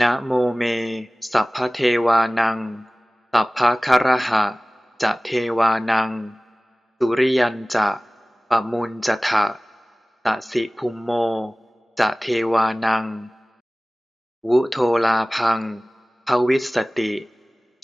นะโมเม สัพพะเทวานัง สัพพะคะระหะ จะเทวานัง สุริยันจะปะมุญจะทะตะสิภุมโม จะเทวานัง วุโทลาพัง ภวิสสติ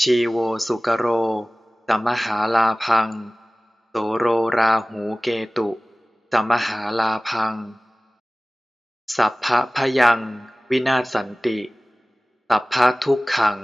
ชีโวสุกโรตมหาลาพัง โสโรราหูเกตุตมหาลาพัง สัพพะพยัง วินาศสันติ สัพพะทุกขัง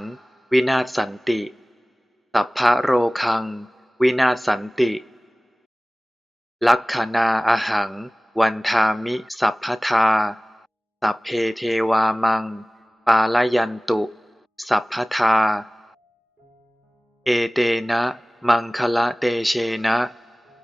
วินาศสันติสัพพะโรคัง วินาศสันติ ลักขณาอหัง วันทามิ สัพพทา สัพเพเทวามัง ปาลยันตุ สัพพทา เอเตนะ มังคละเตเชนะ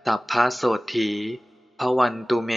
สัพพะโสถีพวันตุเม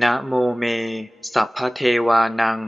นะโมเม สัพพเทวานัง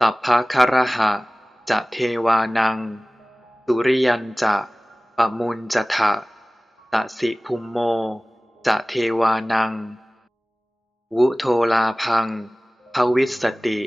สัพพะคารหะ จะเทวานัง สุริยันจะปะมุญจะทะตะสิภุมโม จะเทวานัง วุโทลาพัง ภวิสสติ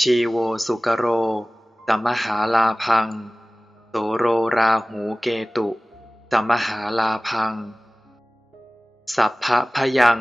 ชีโวสุกโรตมหาลาพัง โสโรราหูเกตุตมหาลาพัง สัพพะพยัง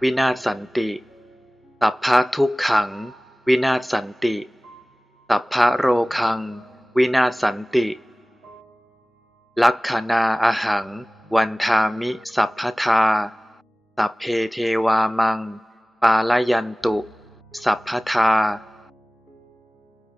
วินาศสันติ ตัพพะทุกขัง วินาศสันติ ตัพพะโรคัง วินาศสันติ ลักขณาอาหัง วันทามิสัพพทา สัพเพเทวามัง ปาลยันตุ สัพพทา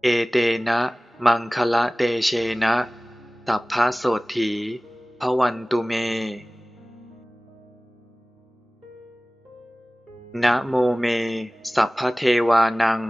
เอเตนะ มังคละเตเชนะสัพพะโสถีพวันตุเม นะโมเม สัพพเทวานัง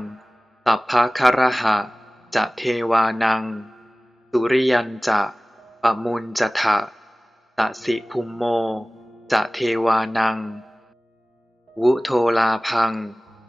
สัพพคารหะ จะเทวานัง สุริยันจะปะมุญจะทะตะสิภุมโม จะเทวานัง วุโทลาพัง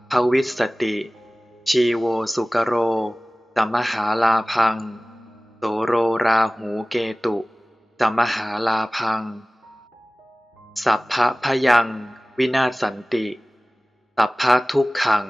ภวิสสติ ชีโวสุกโรตมหาลาพัง โสโรราหูเกตุตมหาลาพัง สัพพะพยัง วินาศสันติ ตัพพะทุกขัง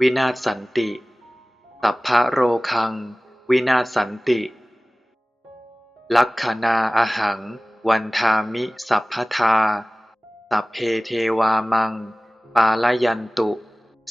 วินาศสันติ ตัพพะโรคัง วินาศสันติ ลักขณาอาหัง วันทามิสัพพทา สัพเพเทวามัง ปาลยันตุ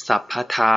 สัพพทา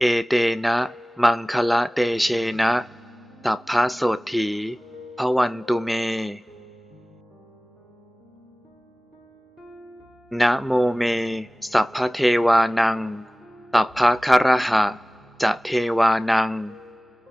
เอเตนะ มังคละเตเชนะสัพพะโสถีพวันตุเม นะโมเม สัพพเทวานัง สัพพะคารหะ จะเทวานัง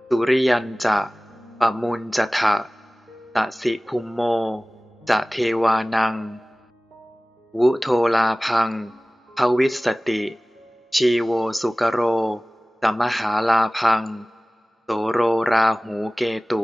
สุริยันจะปะมุญจะทะตะสิภุมโม จะเทวานัง วุโทลาพัง ภวิสสติ ชีโวสุกโรตมหาลาพัง โสโรราหูเกตุ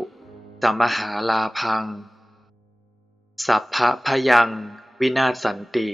ตมหาลาพัง สัพพะพยัง วินาศสันติ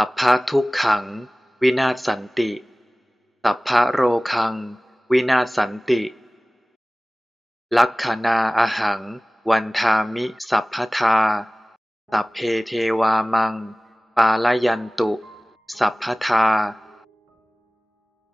ตัพพะทุกขัง วินาศสันติ ตัพพะโรคัง วินาศสันติ ลักขณาอาหัง วันทามิสัพพทาสัพเพเทวามัง ปาลยันตุ สัพพทา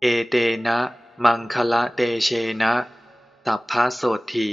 เอเตนะ มังคละเตเชนะ สัพพะโสถี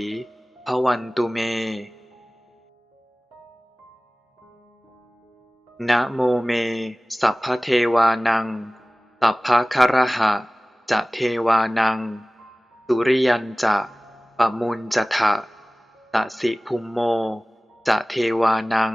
พวันตุเม นะโมเม สัพพเทวานัง สัพพะคารหะ จะเทวานัง สุริยันจะปะมุญจะทะตะสิภุมโม จะเทวานัง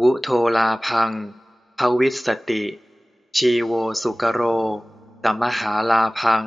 วุโทลาพังภวิสสติ ชีโวสุกโรตมหาลาพัง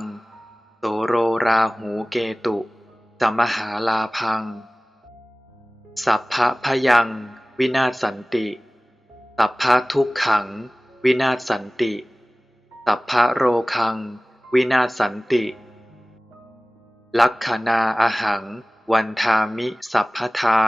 โสโรราหูเกตุตมหาลาพัง สัพพะพยัง วินาศสันติ ตัพพะทุกขัง วินาศสันติ ตัพพะโรคัง วินาศสันติ ลักขณาอาหัง วันทามิสัพพทา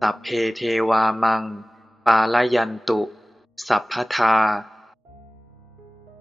สัพเพเทวามัง ปาลยันตุ สัพพทา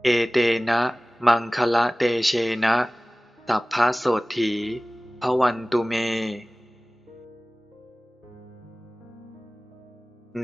เอเตนะ มังคละเตเชนะสัพพะโสถีพวันตุเม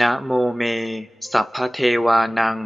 นะโมเม สัพพเทวานัง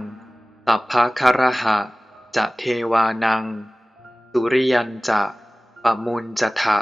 สัพพะคารหะ จะเทวานัง สุริยันจะปะมุนจะทะ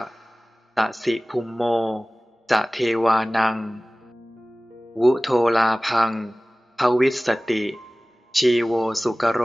ตะสิภุมโม จะเทวานัง วุโทลาพัง ภวิสสติ ชีโวสุกโร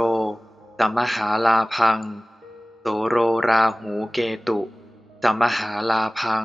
ตมหาลาพัง โสโรราหูเกตุตมหาลาพัง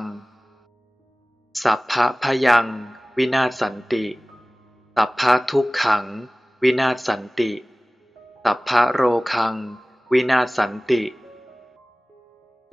สัพพะพยัง วินาศสันติ สัพพะทุกขัง วินาศสันติสัพพะโรคัง วินาศสันติ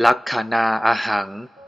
ลักขณาอาหัง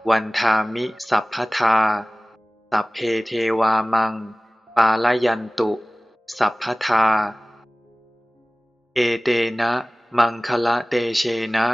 วันทามิสัพพทา สัพเพเทวามัง ปาลยันตุ สัพพทา เอเตนะ มังคละเตเชนะ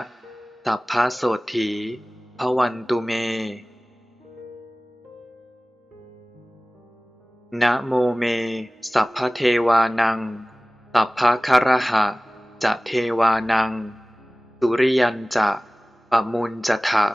สัพพะโสถีพวันตุเม นะโมเม สัพพเทวานัง สัพพะคารหะ จะเทวานัง สุริยันจะปะมุนจะทะ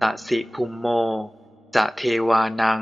ตะสิภุมโม จะเทวานัง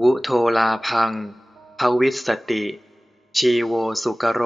วุโทลาพัง ภวิสติ ชีโวสุกโร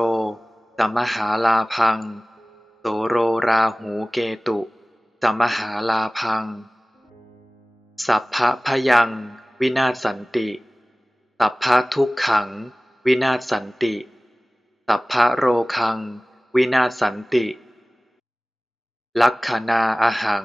ตมหาลาพัง โสโรราหูเกตุตมหาลาพัง สัพพะพยัง วินาศสันติ สัพพะทุกขัง วินาศสันติสัพพะโรคัง วินาศสันติ ลักขณาอาหัง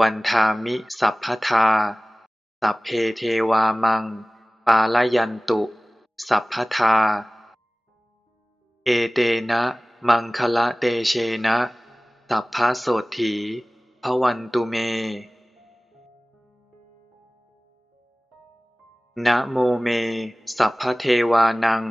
วันทามิ สัพพทา สัพเพเทวามัง ปาลยันตุ สัพพทา เอเตนะ มังคละเตเชนะ สัพพะโสถีพวันตุเม นะโมเม สัพพเทวานัง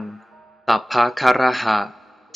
สัพพะคารหะ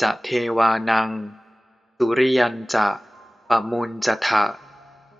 จะเทวานัง สุริยันจะปะมุนจะทะ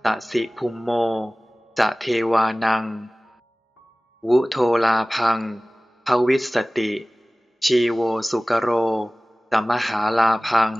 ตะสิภุมโม จะเทวานัง วุโทลาพัง ภวิสสติ ชีโวสุกโรตมหาลาพัง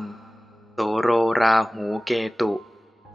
โสโรราหูเกตุ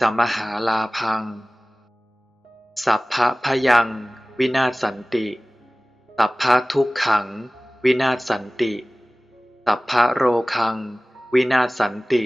ตมหาลาพัง สัพพะพยัง วินาศสันติ สัพพะทุกขัง วินาศสันติสัพพะโรคัง วินาศสันติ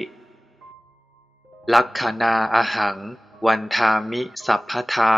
ลักขณาอาหัง วันทามิสัพพทา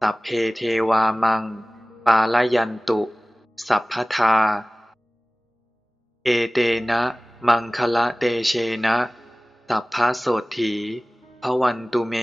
สัพเพเทวามัง ปาลยันตุ สัพพทา เอเตนะ มังคละเตเชนะ สัพพะโสถีพวันตุเม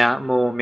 นะโมเม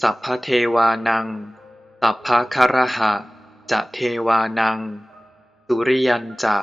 สัพพเทวานัง สัพพคารหะ จะเทวานัง สุริยันจะ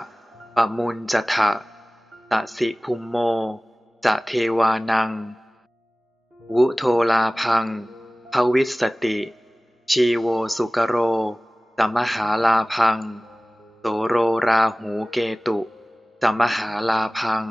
ปะมุนจะทะตะสิภุมโม จะเทวานัง วุโทลาพัง ภวิสติ ชีโวสุกโรตมหาลาพัง โสโรราหูเกตุตมหาลาพัง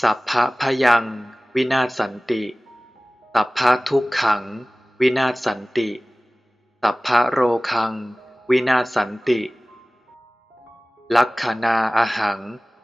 สัพพะพยัง วินาศสันติ สัพพะทุกขัง วินาศสันติสัพพะโรคัง วินาศสันติ ลักขณาอาหัง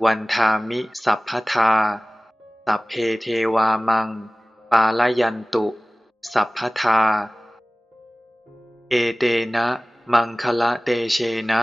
วันทามิสัพพทา สัพเพเทวามัง ปาลยันตุ สัพพทา เอเตนะ มังคละเตเชนะ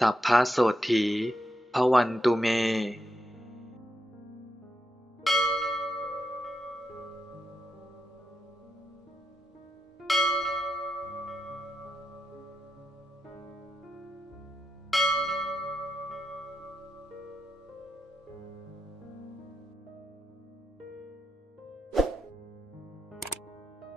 สัพพะโสถีพวันตุเม